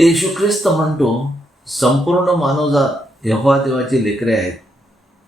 येशू ख्रिस्त म्हणतो संपूर्ण मानवजात यहोवा देवाची लेकरे आहेत.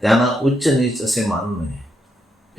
त्यांना उच्च नीच असे मानू नये.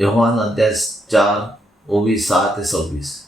यहोवान अध्याय चार ओवी सहा ते सव्वीस.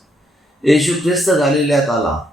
येशू ख्रिस्त गालिल्यात आला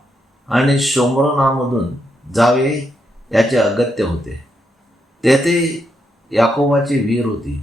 आणि शोमरोनामधून जावे याचे अगत्य होते. तेथे याकोबाची विहीर होती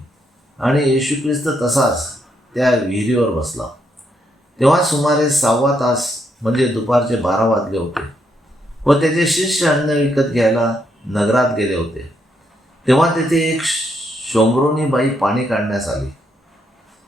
आणि येशू ख्रिस्त तसाच त्या विहिरीवर बसला. तेव्हा सुमारे सहावा तास म्हणजे दुपारचे बारा वाजले होते. व त्याचे शिष्य अन्न विकत घ्यायला नगरात गेले होते. तेव्हा तेथे एक शोमरोनी बाई पाणी काढण्यास आली.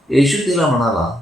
येशू तिला म्हणाला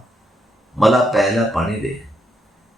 मला प्यायला पाणी दे.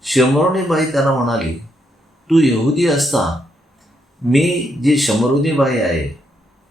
शंभरोनी बाई त्याला म्हणाली तू यहुदी असता. मी जी शंभरोनी बाई आहे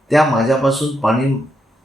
त्या माझ्यापासून पाणी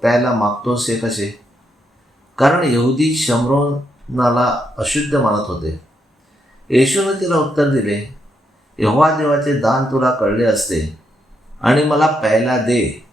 प्यायला मागतोस हे कसे? कारण यहुदी शंभरोनाला अशुद्ध मानत होते. येशूने तिला उत्तर दिले यहोवा देवाचे दान तुला कळले असते आणि मला प्यायला दे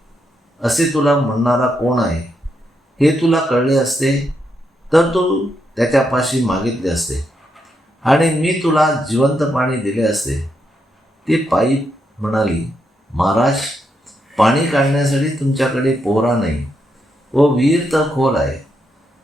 असे तुला म्हणणारा कोण आहे? हे तुला कळले असते तर तू त्याच्यापाशी मागितले असते. आणि मी तुला जिवंत पाणी दिले असते. ती पायी म्हणाली महाराज पाणी काढण्यासाठी तुमच्याकडे पोहरा नाही. हो व विहीर तर खोल आहे.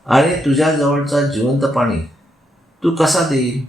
आणि तुझ्याजवळचा जिवंत पाणी तू कसा देईल?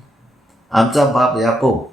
आमचा बाप याकोब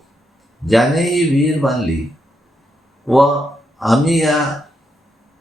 ज्याने ही विहीर बांधली व आम्ही या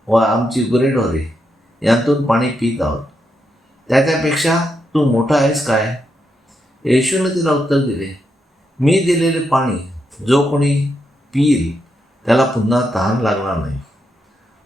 व आमची गुरेढोरे यांतून पाणी पित आहोत. त्याच्यापेक्षा तू मोठा आहेस काय? येशूने तिला उत्तर दिले मी दिलेले पाणी जो कोणी पिईल त्याला पुन्हा तहान लागणार नाही.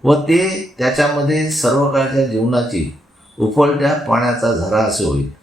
व ते त्याच्यामध्ये सर्व काळच्या जीवनाची उफळत्या पाण्याचा झरा असे होईल.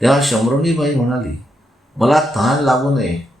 तेव्हा शंभरुणीबाई म्हणाली मला तहान लागू नये.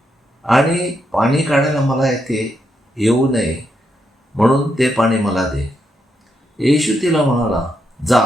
आणि पाणी काढायला मला येथे येऊ नये म्हणून ते पाणी मला दे. येशू तिला म्हणाला जा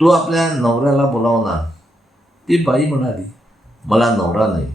तू आपल्या नवऱ्याला बोलावणार. ती बाई म्हणाली मला नवरा नाही.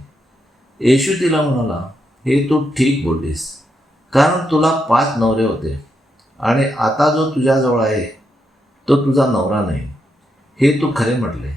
येशू तिला म्हणाला हे तू ठीक बोललीस कारण तुला पाच नवरे होते आणि आता जो तुझ्याजवळ आहे तो तुझा नवरा नाही. हे तू खरे म्हटले.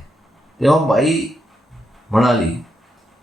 तेव्हा बाई म्हणाली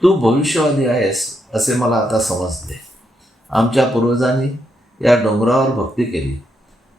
तू भविष्यवादी आहेस असे मला आता समजते आमच्या पूर्वजांनी या डोंगरावर भक्ती केली.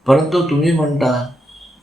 परंतु तुम्ही म्हणता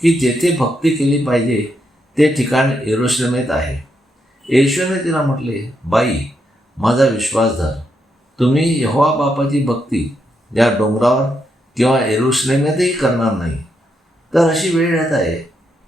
की जेथे भक्ती केली पाहिजे ते ठिकाण एरोश्रमेत आहे. येशूने तिला म्हटले बाई माझा विश्वास धर. तुम्ही यहोवा बापाची भक्ती या डोंगरावर किंवा एरुश्लेमेतही करणार नाही. तर अशी वेळ येत आहे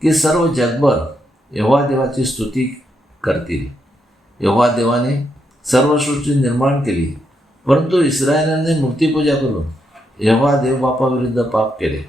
की सर्व जगभर यहोवा देवाची स्तुती करतील. यहोवा देवाने सर्व सृष्टी निर्माण केली. परंतु इस्रायलाने मूर्तीपूजा करून यहोवा देवबापाविरुद्ध पाप केले.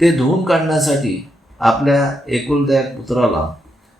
ते धुवून काढण्यासाठी आपल्या एकुलत्या पुत्राला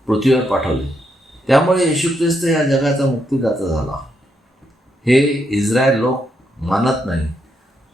पृथ्वीवर पाठवले. त्यामुळे येशू ख्रिस्त या जगाचा मुक्तीदाता झाला. हे इस्रायल लोक मानत नाही.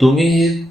तुम्ही हे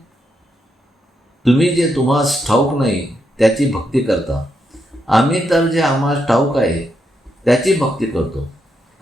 तुम्ही जे तुम्हास ठाऊक नाही त्याची भक्ती करता. आम्ही तर जे आम्हाला ठाऊक आहे त्याची भक्ती करतो.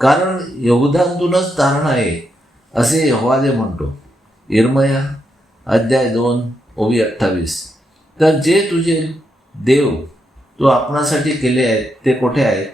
कारण यहुदांतूनच तारण आहे असे यहोवादे म्हणतो. इरमया अध्याय दोन ओवी अठ्ठावीस. तर जे तुझे देव तू आपणासाठी केले आहेत ते कोठे आहेत?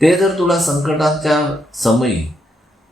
ते जर तुला संकटांच्या समयी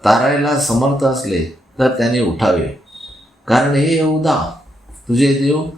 तारायला समर्थ असले तर त्याने उठावे. कारण हे यहुदा तुझे देव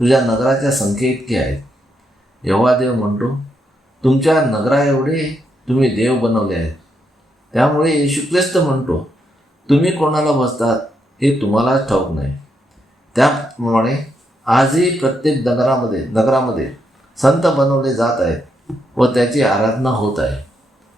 तुझ्या नगराच्या संख्येइतके आहेत. यहोवा देव म्हणतो तुमच्या नगरा एवढे तुम्ही देव बनवले आहेत. त्यामुळे येशू ख्रिस्त म्हणतो तुम्ही कोणाला बसतात हे तुम्हालाच ठाऊक नाही. त्याप्रमाणे आजही प्रत्येक नगरामध्ये नगरामध्ये संत बनवले जात आहेत व त्याची आराधना होत आहे.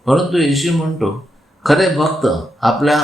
परंतु येशू म्हणतो खरे भक्त आपल्या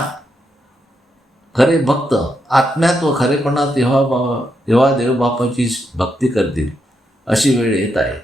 खरे भक्त आत्म्यात व खरेपणात तेव्हा बा तेव्हा देवबापाची भक्ती करतील. अशी वेळ येत आहे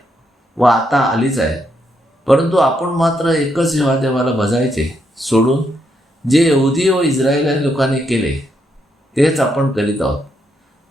व आता आलीच आहे. परंतु आपण मात्र एकच जेव्हा देवाला भजायचे सोडून जे यहुदी व इस्रायली लोकांनी केले तेच आपण करीत आहोत.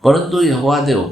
परंतु यहोवा देव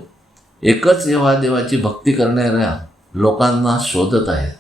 एकच यहोवा देवाची भक्ती करणाऱ्या लोकांना शोधत आहे.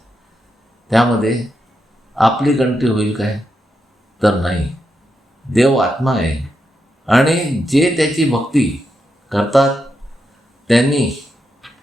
त्यामध्ये आपली गणती होईल काय? तर नाही. देव आत्मा आहे. आणि जे त्याची भक्ती करतात त्यांनी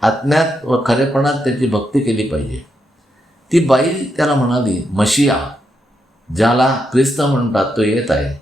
आत्म्यात व खरेपणात त्याची भक्ती केली पाहिजे. ती बाई त्याला म्हणाली मशिया ज्याला ख्रिस्त म्हणतात तो येत आहे.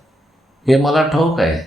हे मला ठाऊक आहे.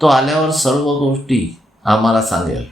तो आल्यावर सर्व गोष्टी आम्हाला सांगेल.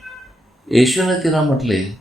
येशूने तिला म्हटले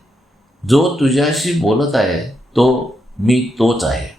जो तुझ्याशी बोलत आहे तो मी तोच आहे.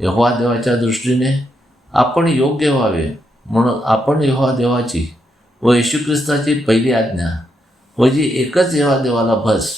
यहोवा देवाच्या दृष्टीने आपण योग्य व्हावे म्हणून आपण यहोवा देवाची व येशू ख्रिस्ताची पहिली आज्ञा व जी एकच यहोवा देवाला भस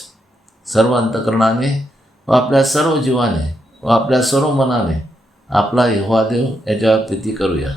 सर्व अंतकरणाने व आपल्या सर्व जीवाने व आपल्या सर्व मनाने आपला यहोवा देव याच्यावर प्रीती करूया.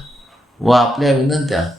व आपल्या विनंत्या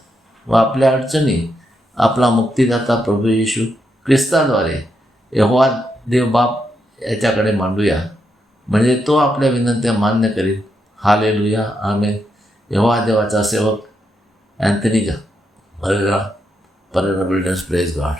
व आपल्या अडचणी आपला मुक्तिदाता प्रभू येशू ख्रिस्ताद्वारे यहोवा देव बाप याच्याकडे मांडूया. म्हणजे तो आपल्या विनंत्या मान्य करील. हालेलुया. आमेन. यहोवा देवाचा सेवक अँथनी जा. Pereira Pereira builders praise God.